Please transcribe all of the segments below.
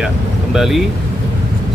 Ya, kembali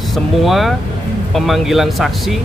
semua pemanggilan saksi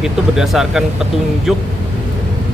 itu berdasarkan petunjuk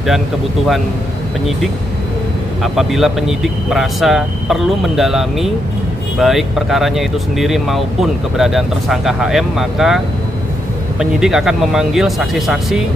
dan kebutuhan penyidik. Apabila penyidik merasa perlu mendalami baik perkaranya itu sendiri maupun keberadaan tersangka HM maka penyidik akan memanggil saksi-saksi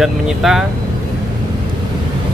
dan menyita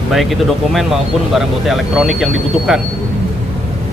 baik itu dokumen maupun barang bukti elektronik yang dibutuhkan.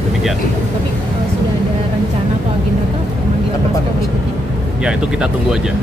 Demikian Tapi uh, sudah ada rencana atau agenda atau pemanggilan Ke depan Mas ya, Mas? ya Iya. itu kita tunggu aja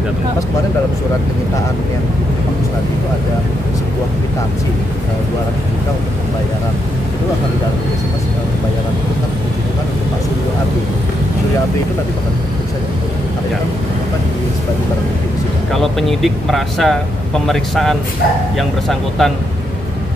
kita tunggu. Mas kemarin dalam surat penyitaan yang Pak tadi itu ada sebuah kwitansi eh, 200 juta untuk pembayaran itu akan di dalamnya sih mas eh, pembayaran itu kan ditujukan untuk Pak Suryo Abi Suryo Abi itu nanti bakal diperiksa ya Ya. apa di sebagai barang bukti kalau penyidik merasa pemeriksaan yang bersangkutan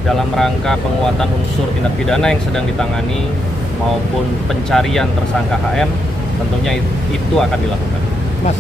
dalam rangka penguatan unsur tindak pidana yang sedang ditangani maupun pencarian tersangka HM tentunya it- itu akan dilakukan. Mas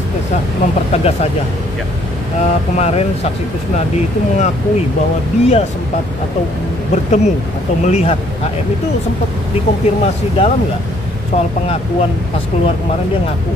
mempertegas saja. Ya. Eh, kemarin saksi Kusnadi itu mengakui bahwa dia sempat atau bertemu atau melihat HM itu sempat dikonfirmasi dalam nggak soal pengakuan pas keluar kemarin dia ngaku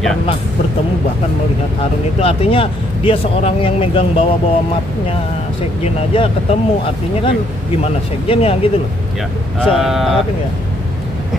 Ya. pernah bertemu bahkan melihat Harun itu artinya dia seorang yang megang bawa-bawa mapnya sekjen aja ketemu artinya kan gimana sekjennya gitu loh Ya. bisa tanggapin ya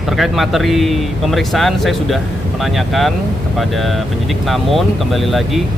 terkait materi pemeriksaan saya sudah menanyakan kepada penyidik namun kembali lagi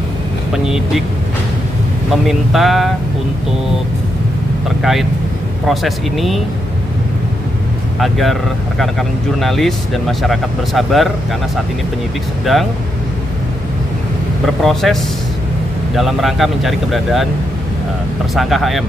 penyidik meminta untuk terkait proses ini agar rekan-rekan jurnalis dan masyarakat bersabar karena saat ini penyidik sedang berproses dalam rangka mencari keberadaan eh, tersangka HM.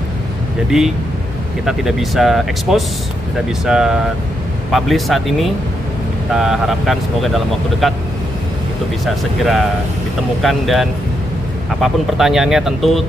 Jadi kita tidak bisa expose, tidak bisa publish saat ini. Kita harapkan semoga dalam waktu dekat itu bisa segera ditemukan dan apa pun pertanyaannya tentu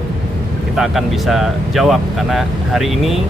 kita akan bisa jawab karena hari ini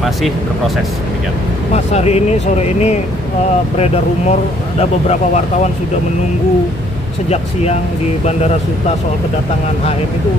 masih berproses demikian. Mas hari ini sore ini eh, beredar rumor ada beberapa wartawan sudah menunggu sejak siang di Bandara Suta soal kedatangan HM itu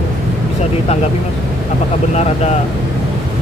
bisa ditanggapi mas? Apakah benar ada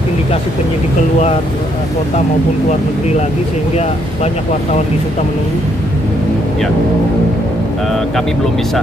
indikasi penyidik keluar eh, kota maupun luar negeri lagi sehingga banyak wartawan di Suta menunggu? Ya, Eh, kami belum bisa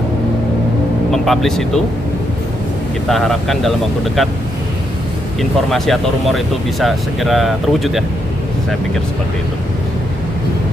mempublish itu. Kita harapkan dalam waktu dekat informasi atau rumor itu bisa segera terwujud ya. Saya pikir seperti itu.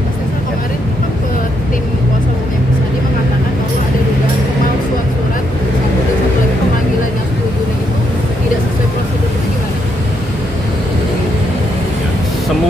Mas kemarin ke tim kuasa hukumnya Kusnadi mengatakan bahwa ada dugaan pemalsuan surat satu dan satu lagi pemanggilan yang 10 Juni itu tidak sesuai prosedur itu gimana?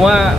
Semua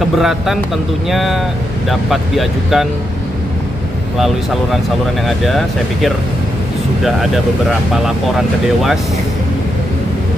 keberatan tentunya dapat diajukan melalui saluran-saluran yang ada. Saya pikir sudah ada beberapa laporan ke Dewas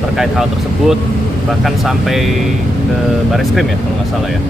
terkait hal tersebut, bahkan sampai ke Baris Krim ya kalau nggak salah ya.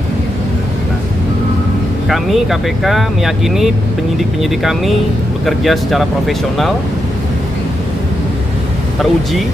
Nah, kami KPK meyakini penyidik-penyidik kami bekerja secara profesional, teruji,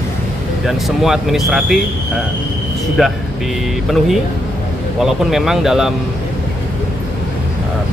dan semua administratif eh, sudah dipenuhi walaupun memang dalam eh,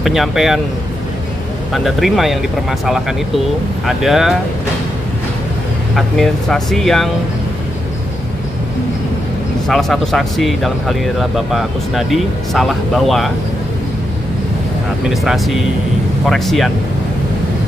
penyampaian tanda terima yang dipermasalahkan itu ada administrasi yang salah satu saksi dalam hal ini adalah Bapak Kusnadi salah bawa administrasi koreksian.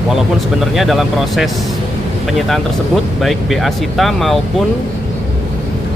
Walaupun sebenarnya dalam proses penyitaan tersebut baik BA Sita maupun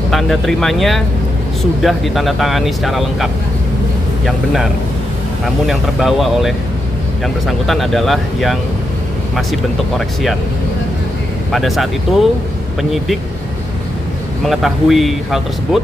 tanda terimanya sudah ditandatangani secara lengkap. Yang benar. Namun yang terbawa oleh yang bersangkutan adalah yang masih bentuk koreksian. Pada saat itu penyidik mengetahui hal tersebut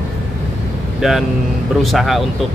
dan berusaha untuk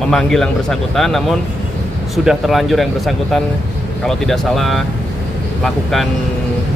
memanggil yang bersangkutan. Namun sudah terlanjur yang bersangkutan kalau tidak salah lakukan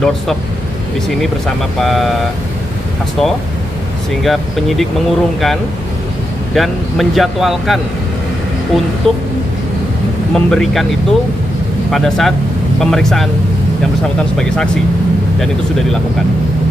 doorstop di sini bersama Pak Hasto sehingga penyidik mengurungkan dan menjadwalkan untuk memberikan itu pada saat pemeriksaan yang bersangkutan sebagai saksi dan itu sudah dilakukan.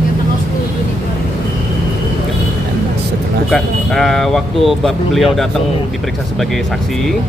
Yang tanggal 10 Juni kemarin. Bukan eh, waktu beliau datang diperiksa sebagai saksi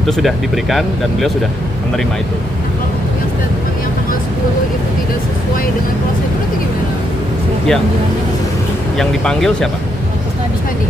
itu sudah diberikan dan beliau sudah menerima itu. Kalau yang statement yang tanggal 10 itu tidak sesuai dengan prosedur itu gimana? Ya. Yang dipanggil siapa? Kusnadi. tadi.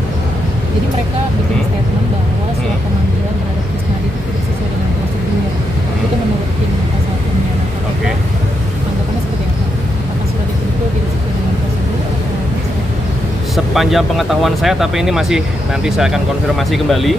Jadi mereka bikin hmm. statement bahwa surat hmm. pemanggilan terhadap Kusnadi itu tidak sesuai dengan prosedur. Hmm. Itu menurut tim pasal hukumnya. Nah, Oke. Okay. Seperti apa? Apakah surat itu betul tidak sesuai dengan prosedur? Sepanjang pengetahuan saya, tapi ini masih nanti saya akan konfirmasi kembali.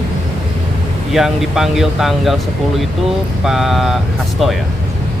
Yang dipanggil tanggal 10 itu Pak Hasto ya?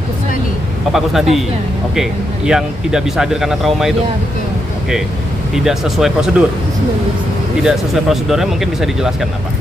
Kusnadi. Oh Pak Kusnadi. Oke, okay. yang tidak bisa hadir karena trauma itu. Iya, betul. Oke. Okay tidak sesuai prosedur. 19. tidak sesuai prosedurnya mungkin bisa dijelaskan apa?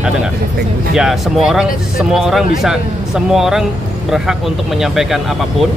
Ada nggak? ya semua orang semua orang bisa semua orang berhak untuk menyampaikan apa pun.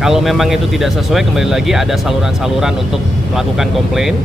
Kalau memang itu tidak sesuai kembali lagi ada saluran-saluran untuk melakukan komplain.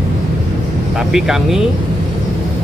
Tapi kami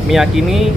meyakini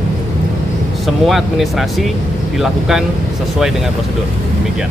semua administrasi dilakukan sesuai dengan prosedur. Demikian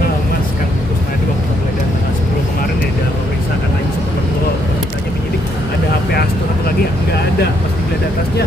Nah, Mas kan terus tadi waktu penggeledahan tanggal 10 kemarin ya dalam pemeriksaan karena itu betul tanya penyidik ada HP Astur atau lagi ya? nggak ada pas digeledah tasnya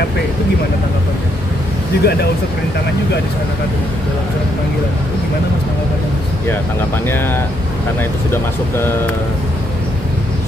ada HP lagi HP itu gimana tanggapannya? Juga ada unsur perintangan juga di sana kan dalam surat panggilan itu gimana mas tanggapannya mas? ya tanggapannya karena itu sudah masuk ke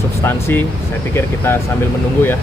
substansi saya pikir kita sambil menunggu ya.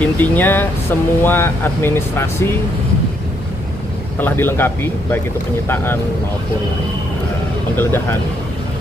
Intinya semua administrasi telah dilengkapi baik itu penyitaan maupun eh, penggeledahan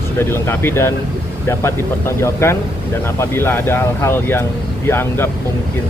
sudah dilengkapi dan dapat dipertanggungjawabkan. Dan apabila ada hal-hal yang dianggap mungkin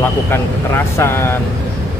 melakukan kekerasan,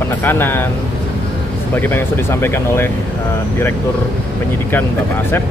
penekanan sebagaimana yang sudah disampaikan oleh eh, Direktur Penyidikan Bapak Asep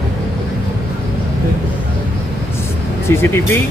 CCTV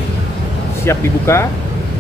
siap dibuka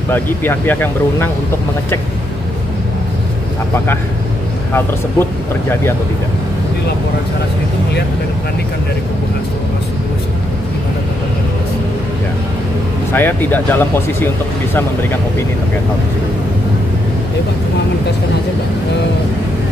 bagi pihak-pihak yang berwenang untuk mengecek apakah hal tersebut terjadi atau tidak. Di laporan secara itu melihat ada kepanikan dari kubu? Ya. Saya tidak dalam posisi untuk bisa memberikan opini terkait hal tersebut. Ya Pak, cuma menegaskan aja Pak. Eh,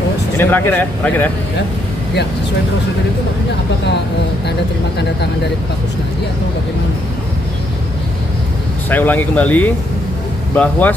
oh, Ini terakhir ya, terakhir ya. Ya, ya sesuai prosedur itu maksudnya apakah eh, tanda terima tanda tangan dari Pak Kusnadi atau bagaimana? Saya ulangi kembali bahwa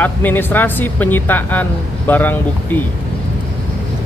administrasi penyitaan barang bukti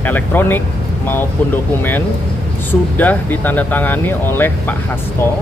elektronik maupun dokumen sudah ditandatangani oleh Pak Hasto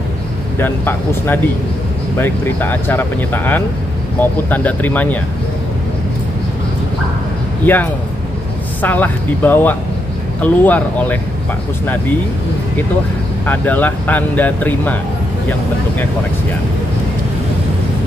dan Pak Kusnadi baik berita acara penyitaan maupun tanda terimanya yang salah dibawa keluar oleh Pak Kusnadi itu adalah tanda terima yang bentuknya koreksian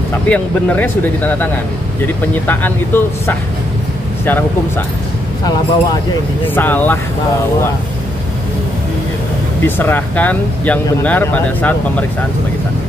tapi yang benernya sudah ditandatangan jadi penyitaan itu sah secara hukum sah Salah bawa aja intinya. gitu. salah bawa diserahkan yang Jangan benar pada saat itu. pemeriksaan sebagai saksi